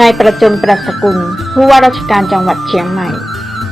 นายประจนประสกุล ผู้ว่าราชการจังหวัดเชียงใหม่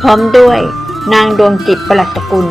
พร้อมด้วย นางดวงจิตประสกุล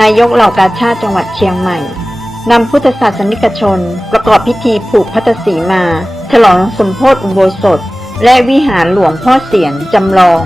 นายกเหล่ากาชาติจังหวัดเชียงใหม่นำพุทธศาสนิกชน ประกอบพิธีผูกพัทสีมา ฉลองสมโพธิอุโบสถ และวิหารหลวงพ่อเสียนจำลอง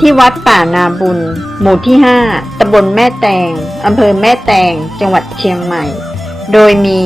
ที่วัดป่านาบุญ หมู่ที่ 5ตำบลแม่แตงอำเภอแม่แตง จังหวัดเชียงใหม่ โดยมี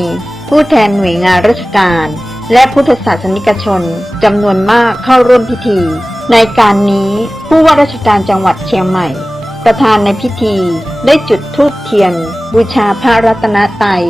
ผู้แทนหน่วยงานราชการ และพุทธศาสนิกชนจำนวนมากเข้าร่วมพิธี ในการนี้ผู้ว่าราชการจังหวัดเชียงใหม่ ประธานในพิธีได้จุดธูปเทียน บูชาพระรัตนตรัย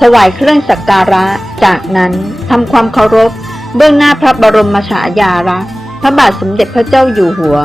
ถวายเครื่องสักการะ จากนั้นทำความเคารพ เบื้องหน้าพระบรมฉายาลักษณ์พระบาทสมเด็จพระเจ้าอยู่หัว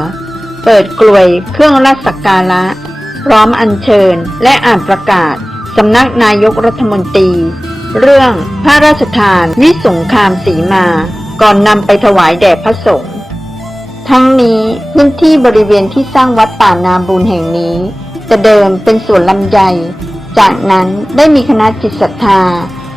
เปิดกลวยเครื่องราชสักการะ พร้อมอัญเชิญและอ่านประกาศสำนักนายกรัฐมนตรี เรื่องพระราชทาน วิสงครามสีมา ก่อนนำไปถวายแด่พระสงฆ์ทั้งนี้พื้นที่บริเวณที่สร้างวัดป่านาบุญแห่งนี้ จะเดิมเป็นสวนลำไย จากนั้นได้มีคณะจิตศรัทธา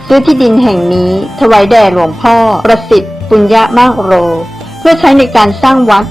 ซื้อที่ดินแห่งนี้ถวายแด่หลวงพ่อ ประสิทธิ์ปุญญามากโร เพื่อใช้ในการสร้างวัด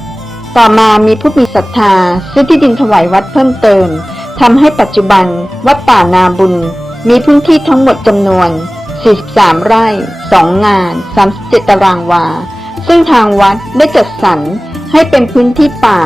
ต่อมามีผู้มีศรัทธา ซื้อที่ดินถวายวัดเพิ่มเติมทำให้ปัจจุบันวัดป่านาบุญ มีพื้นที่ทั้งหมดจำนวน 43 ไร่ 2 งาน 37 ตารางวา ซึ่งทางวัดได้จัดสรรให้เป็นพื้นที่ป่า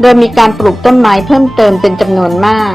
โดยมีการปลูกต้นไม้เพิ่มเติมเป็นจำนวนมาก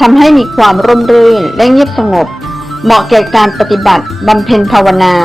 ทำให้มีความร่มรื่นและเงียบสงบ เหมาะแก่การปฏิบัติบำเพ็ญภาวนา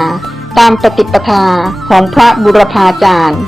ตามปฏิปทาของพระบุรพาจารย์